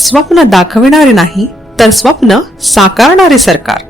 स्वप्न दाखविणारे नाही तर स्वप्न साकारणारे सरकार.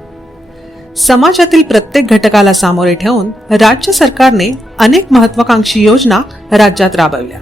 समाजातील प्रत्येक घटकाला सामोरे ठेवून राज्य सरकारने अनेक महत्वाकांक्षी योजना राज्यात राबवल्या.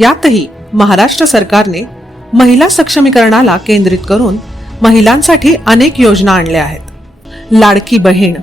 यातही महाराष्ट्र सरकारने महिला सक्षमीकरणाला केंद्रित करून महिलांसाठी अनेक योजना आणल्या आहेत. लाडकी बहीण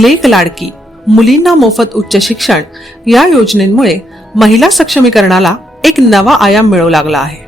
लेक लाडकी मुलींना मोफत उच्च शिक्षण या योजनेमुळे महिला सक्षमीकरणाला एक नवा आयाम मिळू लागला आहे.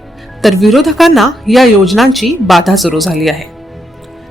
तर विरोधकांना या योजनांची बाधा सुरू झाली आहे.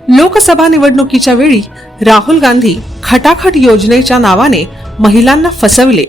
लोकसभा निवडणुकीच्या वेळी राहुल गांधी खटाखट योजनेच्या नावाने महिलांना फसविले.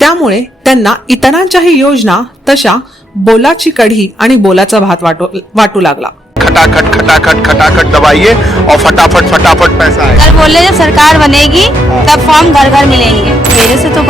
त्यामुळे त्यांना इतरांच्याही योजना तशा बोलाची कढी आणि बोलाचा भात वाटू वाटू लागला. खटाखट खटाखट खटाखट दबाइए और फटाफट फटाफट पैसा आए। कल बोले जब सरकार बनेगी तब फॉर्म घर घर मिलेंगे। पहले से तो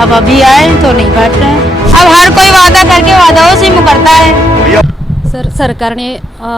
अब अभी आए तो नहीं बांट रहे अब हर कोई वादा करके वादाओं से मुकरता है। सर सरकारने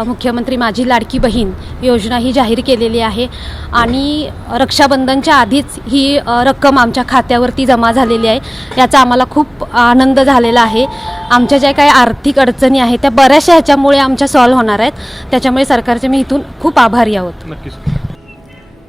मुख्यमंत्री माझी लाडकी बहीण योजना ही जाहीर केलेली आहे आणि रक्षाबंधनच्या आधीच ही रक्कम आमच्या खात्यावरती जमा झालेली आहे. याचा आम्हाला खूप आनंद झालेला आहे. आमच्या ज्या काही आर्थिक अडचणी आहेत त्या बऱ्याचशा ह्याच्यामुळे आमच्या सॉल्व्ह होणार आहेत. त्याच्यामुळे सरकारचे मी इथून खूप आभारी आहोत.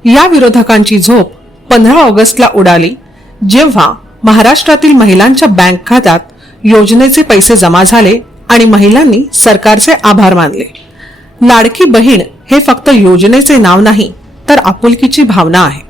या विरोधकांची झोप पंधरा ऑगस्टला उडाली. जेव्हा महाराष्ट्रातील महिलांच्या बँक खात्यात योजनेचे पैसे जमा झाले आणि महिलांनी सरकारचे आभार मानले. लाडकी बहीण हे फक्त योजनेचे नाव नाही तर आपुलकीची भावना आहे.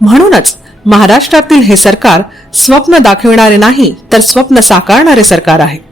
म्हणूनच महाराष्ट्रातील हे सरकार स्वप्न दाखविणारे नाही तर स्वप्न साकारणारे सरकार आहे.